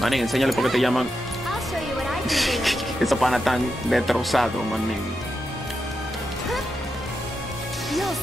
Manín, enséñale por qué te llaman esa pana tan destrozado, manín.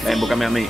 Ven, búscame a mí.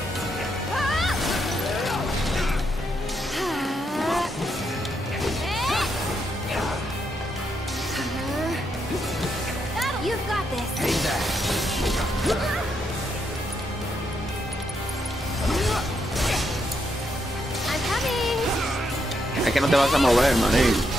Es que no te vas a mover, manín.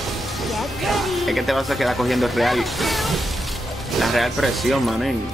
Es que te vas a quedar cogiendo el real, la real presión, manín.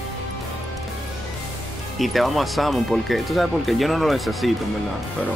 Y te vamos a Salmon porque, tú sabes por qué, yo no lo necesito, en verdad, pero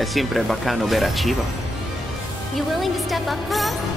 es siempre bacano ver a Chiva.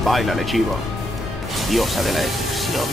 Bailale, Chiva. Diosa de la destrucción.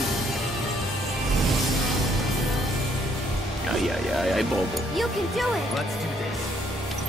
Ay, ay, ay, ay, bobo. You can do it. Let's do this.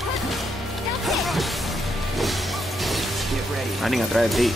That's it. Get ready. Manín, atrás de ti.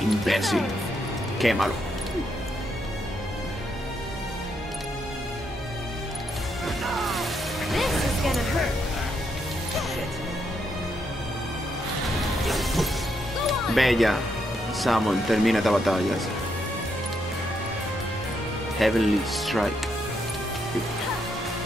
Imbécil. Quémalo. Bella. Salmon, termina esta batalla. Heavenly Strike.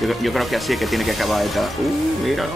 Yo, yo creo que así es que tiene que acabar esta. Uh, míralo.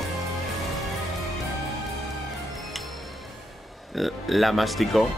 La masticó.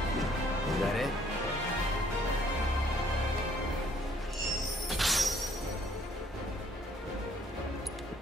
Is that it?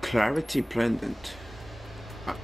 Clarity Pendant. Ah,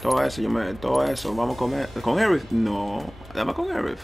todo eso, yo me. Todo eso, vamos a comer. ¿Con Aerith? No. Dame con Aerith.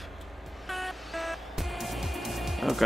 Ok.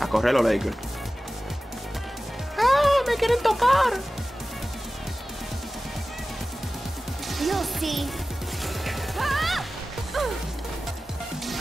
A correr los Lakers. ¡Ah! ¡Me quieren tocar! You'll see.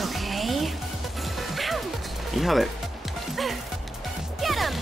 Okay. Hija de. Get him.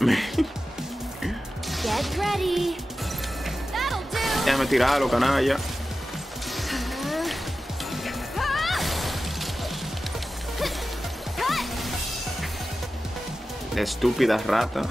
Get ready. That'll do. Déjame tirarlo, canalla. Estúpida rata.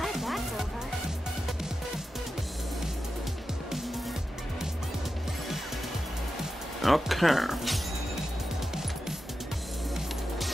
Ok.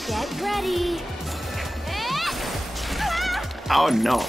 Get ready. Oh no.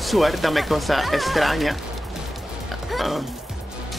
Suéltame, cosa extraña.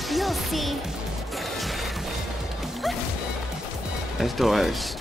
You'll see. esto es.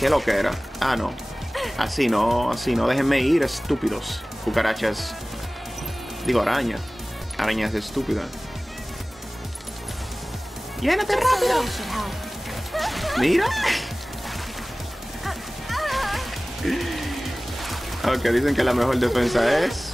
¿Qué, lo que era? Ah, no. Así no, así no. Déjenme ir, estúpidos. Cucarachas. Digo, araña. Arañas estúpidas. ¡Llénate rápido! Mira. Ok, dicen que la mejor defensa es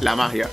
la magia.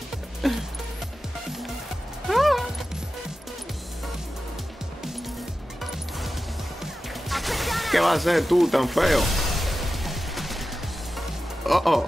¿Qué vas a hacer tú tan feo? Oh, oh.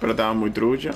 Pero estaba muy trucha.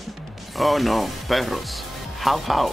Oh no, perros. How how.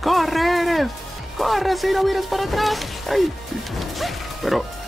¡Corre, Eref! ¡Corre si no vienes para atrás! ¡Ay! Pero.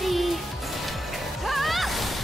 Ready.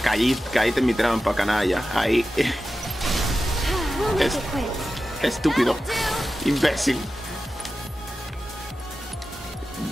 Caí, caíste en mi trampa, canalla. Ahí. Es- quick. Estúpido. Imbécil.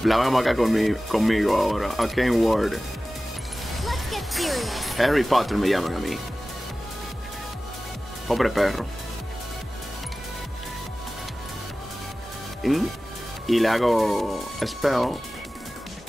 La vamos acá conmigo, conmigo ahora. Ward. Let's get serious. Harry Potter me llaman a mí. Pobre perro. Mm, Y le hago spell.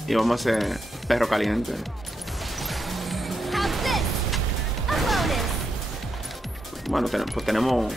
Y vamos a hacer perro caliente. Bueno, tenemos, pues tenemos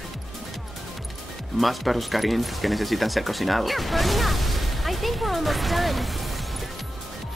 más perros calientes que necesitan ser cocinados.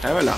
Es verdad.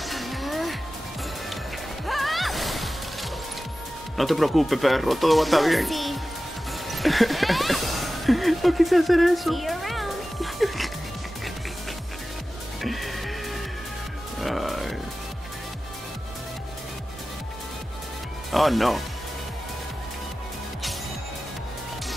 No te preocupes, perro, todo va a estar bien. No quise hacer eso. Ay. Oh no.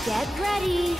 Get ready.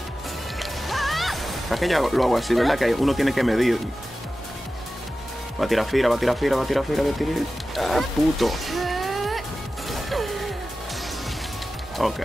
¿Para qué yo lo hago así, verdad? Que uno tiene que medir. Va a tirar fira, va a tirar fira, va a tirar fira, va a tirar. Ah, puto. Ok.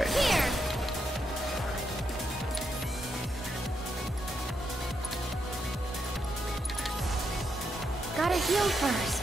Heal first.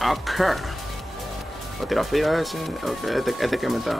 Ok. Va a tirar ese. Ok, este, este que me está.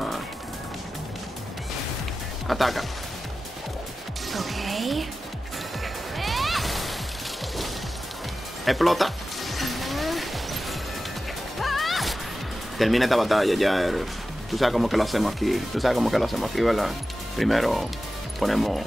Ataca. Okay. Explota. Termina esta batalla ya. Eres. Tú sabes cómo que lo hacemos aquí. Tú sabes cómo que lo hacemos aquí, ¿verdad? Primero ponemos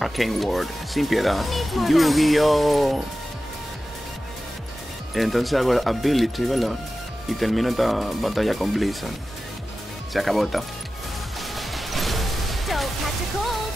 Arcane World sin piedad. Yu-Gi-Oh! Entonces hago Ability, ¿verdad? Y termino esta batalla con Blizzard. Se acabó esta. Don't catch a cold.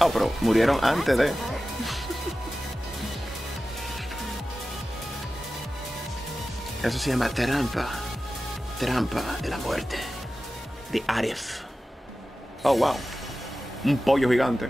Oh, pero murieron antes de. Eso se llama trampa. Trampa de la muerte. De Arif. Oh, wow. Un pollo gigante.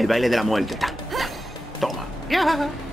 El baile de la muerte. Ta, ta. Toma.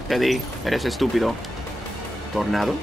Te di. Eres estúpido. Tornado.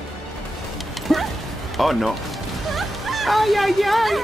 Oh, no. Ay, ay, ay.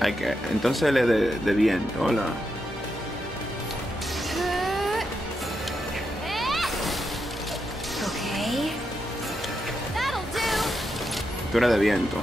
Hay que. Entonces le de, de viento. Hola. Tú eres de viento.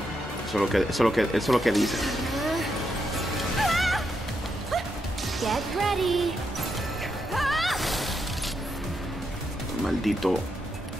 Eso es lo que, eso es lo que, eso es lo que dice. Maldito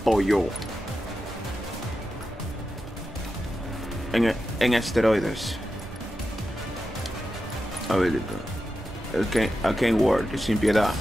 pollo. En, en esteroides. Habilita. Que, Arcane Word, sin piedad.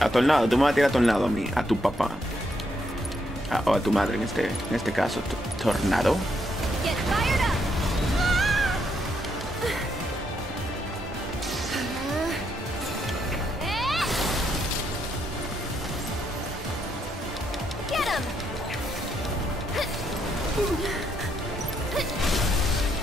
A tornado, tú me vas a tirar tornado a mí, a tu papá. A- o a tu madre en este, en este caso. Tornado.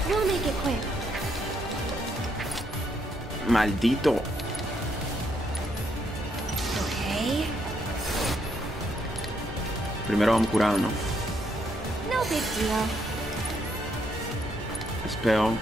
We'll make it quick. Maldito. Okay. Primero vamos curando. No big deal. Spell.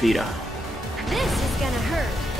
Fira. This is gonna hurt.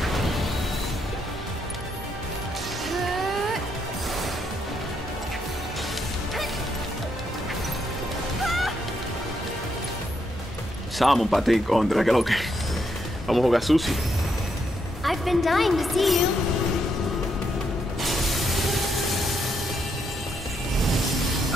Salmon para ti contra, que lo que. Vamos a jugar sushi. I've been dying to see you.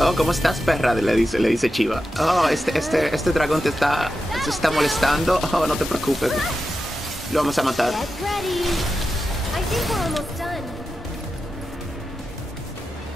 Oh, ¿cómo estás, perra? Le dice, le dice Chiva. Oh, este, este, este dragón te está, te está molestando. Oh, no te preocupes. Lo vamos a matar.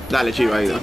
Dale, Chiva, one.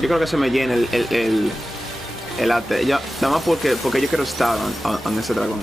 Yo creo que se me llena el, el, el, el ate. Ya, nada más porque, porque yo quiero estar en, en ese dragón.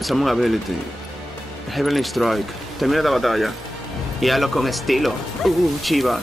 Summon Ability. Heavenly Strike. Termina esta batalla. Y hazlo con estilo. Uh, Chiva.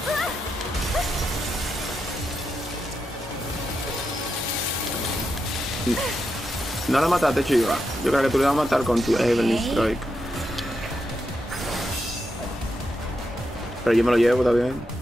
No la mataste, Chiva. Yo creo que tú le vas a matar con tu Heavenly. Strike. Pero yo me lo llevo también.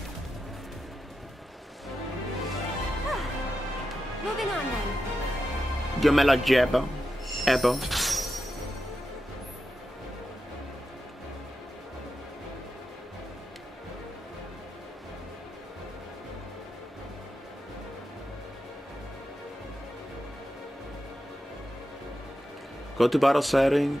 Go to battle setting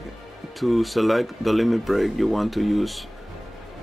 to select the limit break you want to use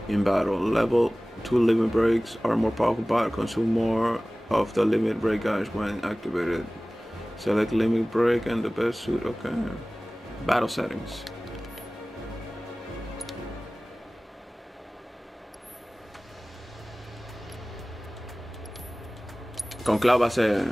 in battle. Level 2 limit breaks are more powerful but consume more of the limit break guys when activated. Select limit break and the best suit. Okay. Battle settings. Con Cloud va a ser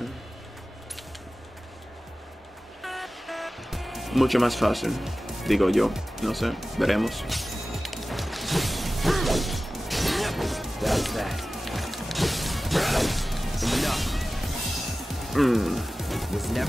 mucho más fácil, digo yo. No sé, veremos. That's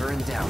that. Enough. Was never in doubt.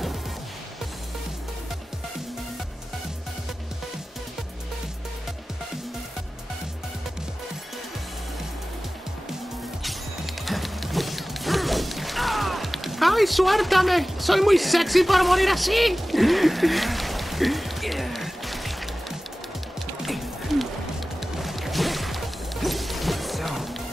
¡Ay, suéltame! ¡Soy muy sexy para morir así!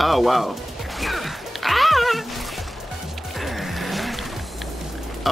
Oh, wow.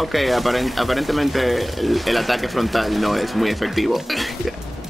Ok, aparen- aparentemente el, el ataque frontal no es muy efectivo.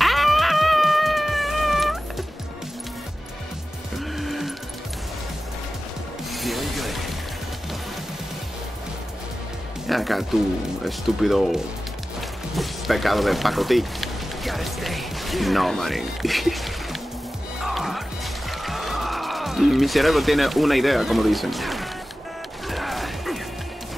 Ah. Acá tu estúpido pecado de pacotí. No, marín. Mi cerebro tiene una idea, como dicen.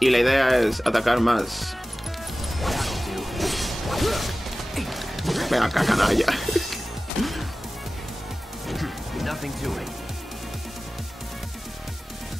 Y la idea es atacar más. Ven acá, canalla.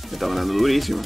Me está ganando durísimo.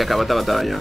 Se acaba esta batalla.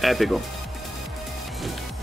Épico.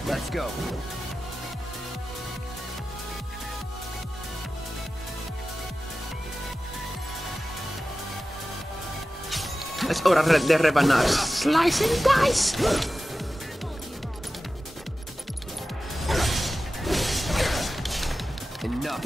Let's go. Es hora de rebanar. Slice and dice. Enough.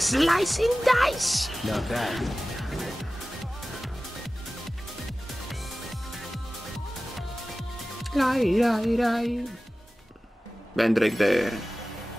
Slice and dice. Not bad. Lai, lai, de,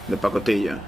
de pacotilla.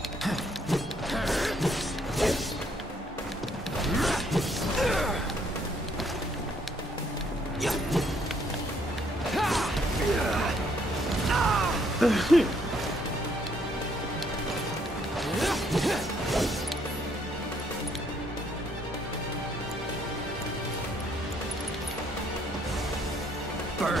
Burn.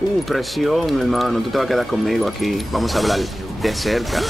Uh, presión, hermano. Tú te vas a quedar conmigo aquí. Vamos a hablar de cerca.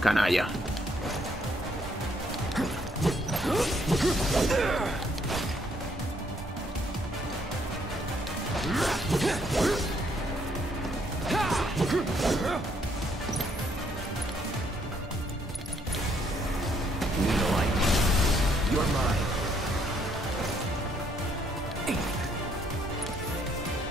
Canalla. Need a light. You're mine.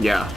Ya.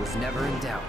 Was never in doubt.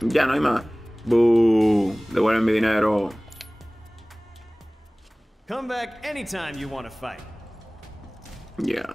Ya no hay más. Boo. Devuelven mi dinero. Come back anytime you want to fight. Ya.